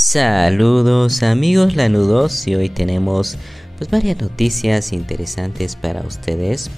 Saludos amigos lanudos y hoy tenemos pues varias noticias interesantes para ustedes.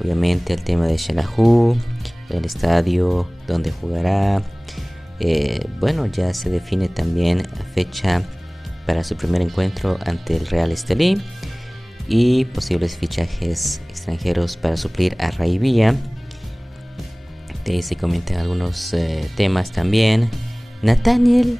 Obviamente el tema de Shelahu, el estadio donde jugará. Eh, bueno, ya se define también fecha para su primer encuentro ante el Real Estelí y posibles fichajes extranjeros para suplir a Raivía. De se comentan algunos eh, temas también. Nathaniel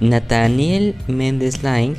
Nathaniel Méndez Line,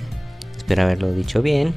espero haberlo dicho bien,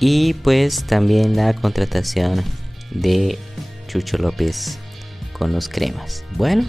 y pues también la contratación de Chucho López con los cremas. Bueno,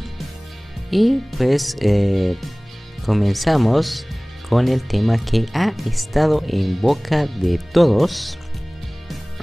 y pues eh, comenzamos con el tema que ha estado en boca de todos,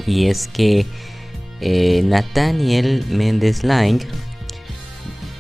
y es que eh, Nathaniel Méndez Line,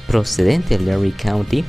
procedente de Larry County,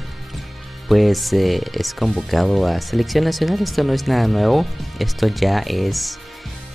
pues eh, es convocado a selección nacional. Esto no es nada nuevo, esto ya es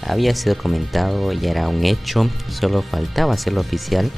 había sido comentado, y era un hecho, solo faltaba hacerlo oficial.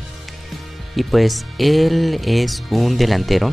Y pues él es un delantero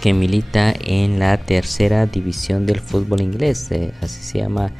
que milita en la tercera división del fútbol inglés, eh, así se llama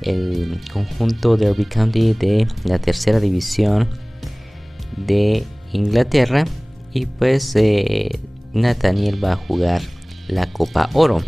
el conjunto Derby County de la tercera división de Inglaterra. Y pues eh, Nathaniel va a jugar la Copa Oro.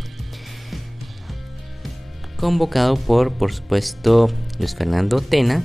Convocado por, por supuesto, Luis Fernando Tena.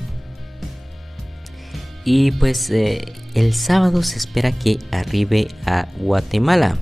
Y pues eh, el sábado se espera que arribe a Guatemala.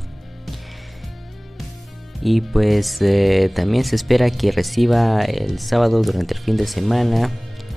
Y pues eh, también se espera que reciba el sábado durante el fin de semana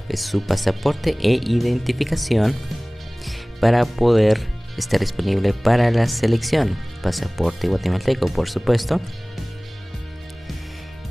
pues, su pasaporte e identificación para poder estar disponible para la selección pasaporte guatemalteco, por supuesto.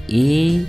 Y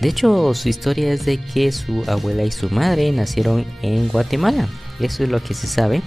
de hecho, su historia es de que su abuela y su madre nacieron en Guatemala. Eso es lo que se sabe.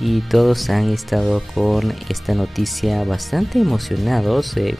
Y todos han estado con esta noticia bastante emocionados. Eh,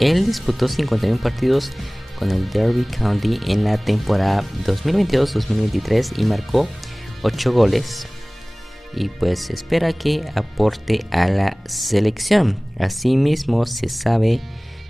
él disputó 51 partidos con el Derby County en la temporada 2022-2023 y marcó 8 goles y pues espera que aporte a la selección. Asimismo se sabe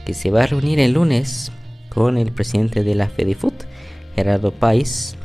que se va a reunir el lunes con el presidente de la FEDIFUT, Gerardo País.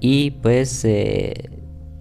Y pues eh,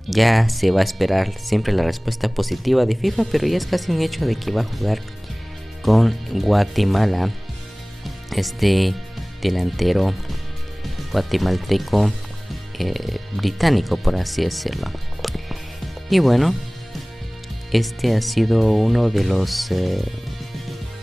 ya se va a esperar siempre la respuesta positiva de FIFA, pero ya es casi un hecho de que va a jugar con Guatemala. Este delantero guatemalteco eh, británico, por así decirlo. Y bueno, este ha sido uno de los eh,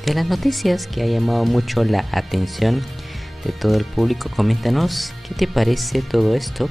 de las noticias que ha llamado mucho la atención de todo el público. Coméntanos qué te parece todo esto.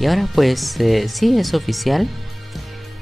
Y ahora pues eh, sí es oficial.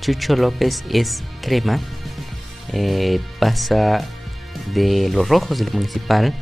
Chucho López es crema. Eh, pasa de los rojos del municipal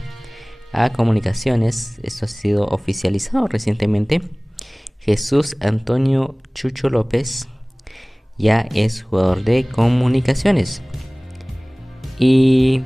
a comunicaciones. Esto ha sido oficializado recientemente. Jesús Antonio Chucho López ya es jugador de comunicaciones. Y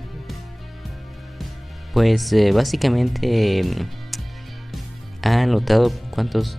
pues eh, básicamente mm, ha anotado cuántos,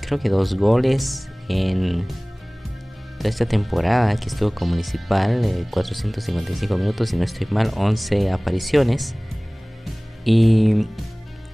creo que dos goles en esta temporada que estuvo con Municipal, 455 eh, minutos, si no estoy mal, 11 apariciones. Y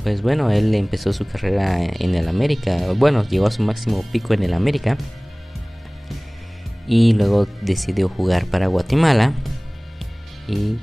pues bueno, él empezó su carrera en el América, bueno, llegó a su máximo pico en el América y luego decidió jugar para Guatemala y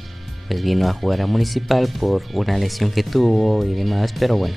pues vino a jugar a Municipal por una lesión que tuvo y demás, pero bueno.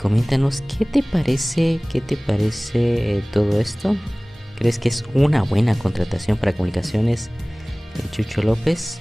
Coméntanos qué te parece, qué te parece eh, todo esto. ¿Crees que es una buena contratación para comunicaciones el Chucho López?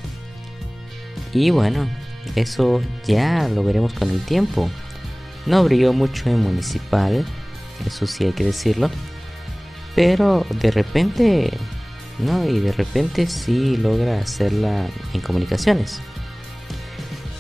Y bueno, eso ya lo veremos con el tiempo. No brilló mucho en Municipal, eso sí hay que decirlo pero de repente, ¿no? Y de repente sí logra hacerla en comunicaciones.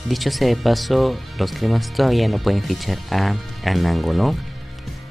Dicho sea de paso, los cremas todavía no pueden fichar a Anangonó.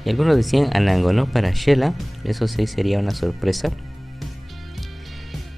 Y algunos decían Anangonó para Shela, eso sí sería una sorpresa.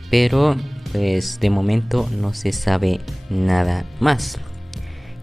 Pero pues de momento no se sabe nada más.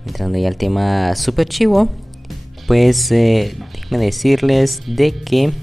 Entrando ya al tema super chivo, pues eh, déjenme decirles de que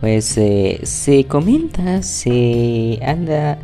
pues eh, se comenta, se anda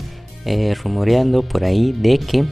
eh, rumoreando por ahí de que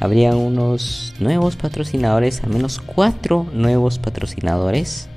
habría unos nuevos patrocinadores, al menos cuatro nuevos patrocinadores.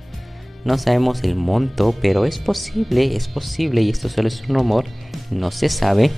No sabemos el monto, pero es posible, es posible, y esto solo es un rumor, no se sabe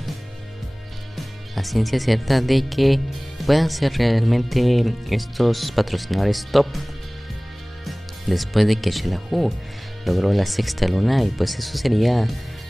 a ciencia cierta de que puedan ser realmente estos patrocinadores top después de que Shelahu logró la sexta luna y pues eso sería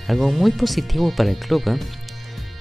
algo muy positivo para el club. ¿eh?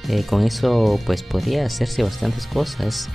Eh, con eso pues podría hacerse bastantes cosas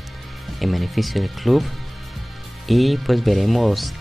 en beneficio del club y pues veremos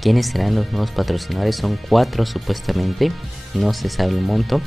quiénes serán los nuevos patrocinadores. Son cuatro supuestamente, no se sabe el monto.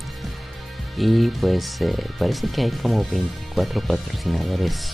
Y pues eh, parece que hay como 24 patrocinadores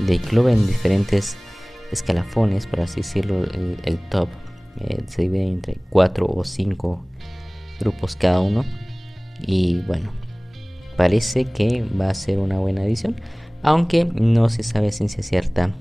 del club en diferentes escalafones, por así decirlo, el, top. Eh, se divide entre 4 o 5 grupos cada uno. Y bueno, parece que va a ser una buena edición. Aunque no se sabe a ciencia cierta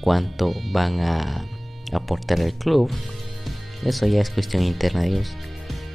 cuánto van a aportar al club. Eso ya es cuestión interna de ellos.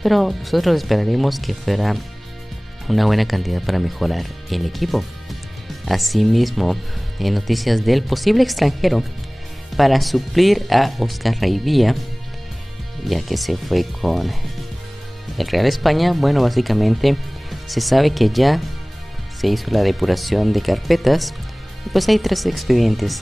Pero nosotros esperaremos que fuera una buena cantidad para mejorar el equipo. Asimismo, en noticias del posible extranjero para suplir a Oscar Raivía, ya que se fue con el Real España, bueno, básicamente se sabe que ya se hizo la depuración de carpetas pues hay tres expedientes.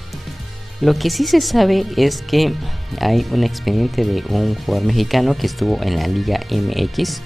Lo que sí se sabe es que hay un expediente de un jugador mexicano que estuvo en la Liga MX,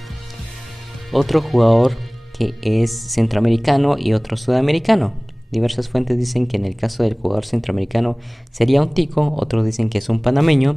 otro jugador que es centroamericano y otro sudamericano. Diversas fuentes dicen que en el caso del jugador centroamericano sería un tico, otros dicen que es un panameño,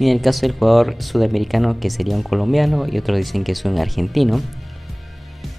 y en el caso del jugador sudamericano que sería un colombiano y otros dicen que es un argentino.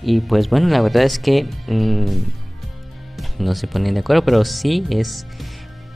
Y pues bueno, la verdad es que mm, no se ponen de acuerdo, pero sí es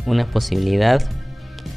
una posibilidad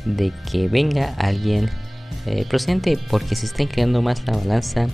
de que venga alguien eh, procedente porque se está inclinando más la balanza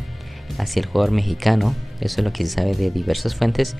hacia el jugador mexicano. Eso es lo que se sabe de diversas fuentes.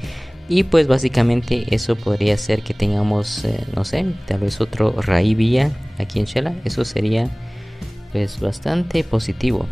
Y pues básicamente eso podría ser que tengamos, eh, no sé, tal vez otro Ray Villa aquí en Shela. Eso sería pues bastante positivo.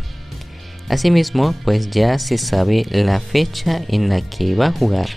Asimismo, pues ya se sabe la fecha en la que va a jugar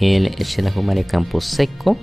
el Mario Campo Seco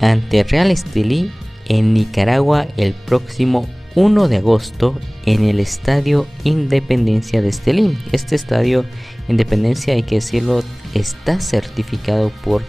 ante Real Estelí en Nicaragua el próximo 1 de agosto en el Estadio Independencia de Estelí. Este estadio Independencia, hay que decirlo, está certificado por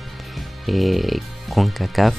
eh, CONCACAF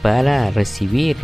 para recibir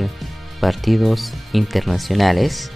partidos internacionales.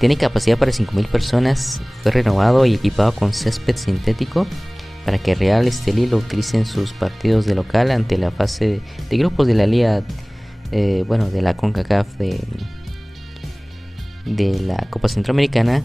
Tiene capacidad para 5.000 personas. Fue renovado y equipado con césped sintético para que Real Estelí lo utilice en sus partidos de local ante la fase de grupos de la Liga, eh, bueno, de la CONCACAF de, de la Copa Centroamericana.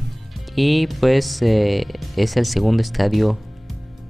Y pues eh, es el segundo estadio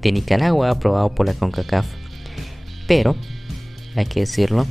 de Nicaragua aprobado por la CONCACAF. Pero, hay que decirlo,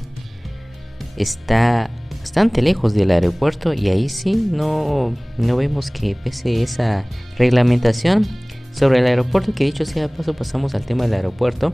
está bastante lejos del aeropuerto y ahí sí no, no vemos que pese esa reglamentación sobre el aeropuerto que dicho sea paso pasamos al tema del aeropuerto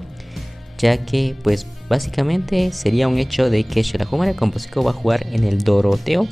ya que pues básicamente sería un hecho de que Shelajumara Composico va a jugar en el Doroteo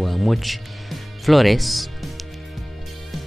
Guamuch Flores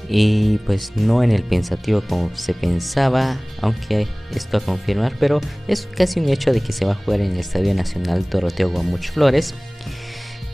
y pues no en el pensativo como se pensaba, aunque esto a confirmar, pero es casi un hecho de que se va a jugar en el Estadio Nacional Doroteo Guamuch Flores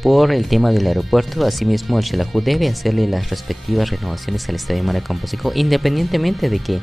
por el tema del aeropuerto. Asimismo, el Xelajú debe hacerle las respectivas renovaciones al Estadio Maracamposico, independientemente de que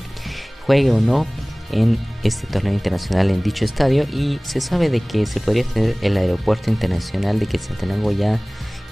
juegue o no en este torneo internacional en dicho estadio. Y se sabe de que se podría tener el aeropuerto internacional de Quetzaltenango ya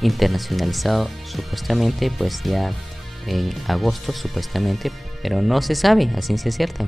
internacionalizado, supuestamente, pues ya en agosto, supuestamente, pero no se sabe a ciencia cierta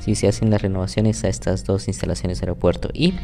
si se hacen las renovaciones a estas dos instalaciones de aeropuerto. Y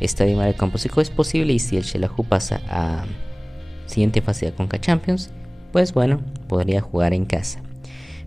Estadio Mario Composico es posible y si el Shelahu pasa a siguiente fase de Conca Champions, pues bueno, podría jugar en casa.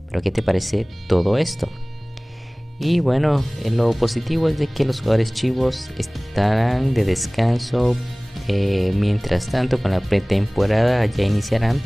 Pero ¿qué te parece todo esto? Y bueno, lo positivo es de que los jugadores chivos estarán de descanso. Eh, mientras tanto, con la pretemporada ya iniciarán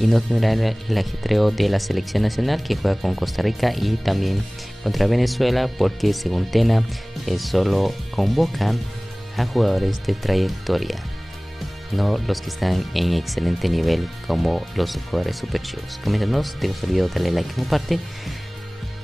y no tendrán el ajetreo de la selección nacional que juega con Costa Rica y también contra Venezuela porque según Tena eh, solo convocan a jugadores de trayectoria, no los que están en excelente nivel como los jugadores super chivos. Coméntanos, te video, dale like, comparte.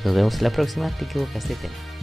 Nos vemos en la próxima. Te equivocaste tema.